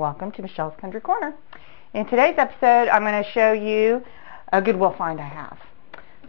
welcome to Michelle's Country Corner. In today's episode, I'm going to show you a Goodwill find I have.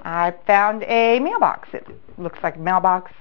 I found a mailbox. It looks like a mailbox.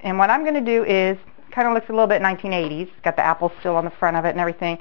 And what I'm going to do is, kind of looks a little bit 1980s. It's got the apple still on the front of it and everything.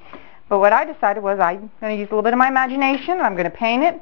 But what I decided was I'm going to use a little bit of my imagination. I'm going to paint it,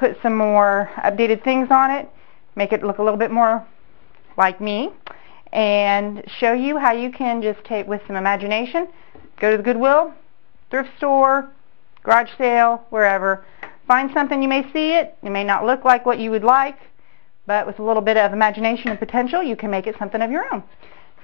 put some more updated things on it, make it look a little bit more like me, and show you how you can just take, with some imagination, go to the Goodwill, thrift store, garage sale, wherever, find something you may see it. It may not look like what you would like, but with a little bit of imagination and potential, you can make it something of your own.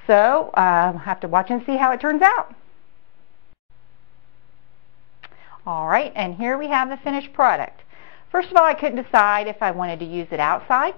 So, uh, have to watch and see how it turns out. All right, and here we have the finished product. First of all, I couldn't decide if I wanted to use it outside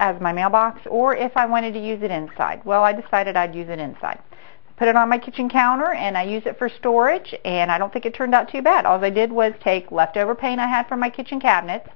as my mailbox or if I wanted to use it inside. Well, I decided I'd use it inside put it on my kitchen counter and I use it for storage and I don't think it turned out too bad. All I did was take leftover paint I had from my kitchen cabinets,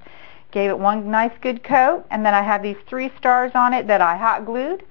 gave it one nice good coat, and then I have these three stars on it that I hot glued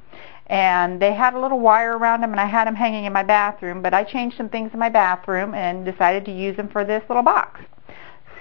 and they had a little wire around them and I had them hanging in my bathroom but I changed some things in my bathroom and decided to use them for this little box.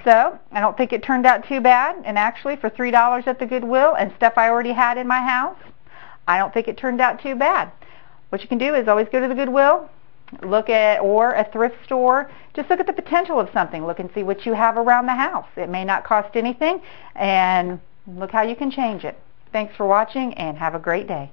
So I don't think it turned out too bad and actually for $3 at the Goodwill and stuff I already had in my house I don't think it turned out too bad. What you can do is always go to the Goodwill, look at, or a thrift store, just look at the potential of something. Look and see what you have around the house. It may not cost anything, and look how you can change it. Thanks for watching, and have a great day.